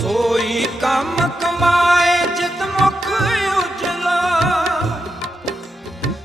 ਸੋਈ ਕੰਮ ਕਮਾਏ, ਜਿਤ ਮੁਖ ਉਜਲਾ।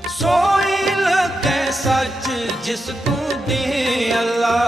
ਸੋਈ ਲਗੇ ਸੱਚ ਜਿਸ ਤੂੰ ਦੇ ਅੱਲਾ।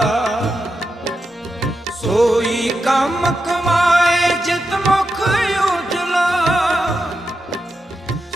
ਸੋਈ ਕੰਮ ਕਮਾਏ, ਜਿਤ ਮੁਖ ਉਜਲਾ।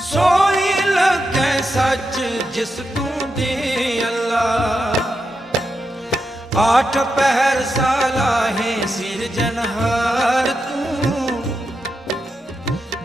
ਸੋਈ ਲਗੇ ਸੱਚ ਜਿਸ ਤੂੰ ਦੇ ਅੱਲਾ। ਆਠ ਪਹਿਰ ਸਾਲਾਹੇ ਸਿਰਜਨਹਾਰ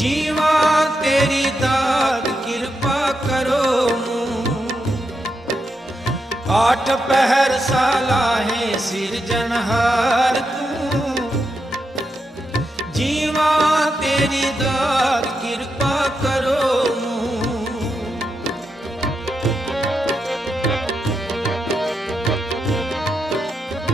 ਜੀਵਾ ਤੇਰੀ ਦਾਤ ਕਿਰਪਾ ਕਰੋ ਮੂੰ ਆਠ ਪਹਿਰ ਸਾਲਾਹੇ ਸਿਰਜਨਹਾਰ ਤੂੰ। ਜੀਵਾ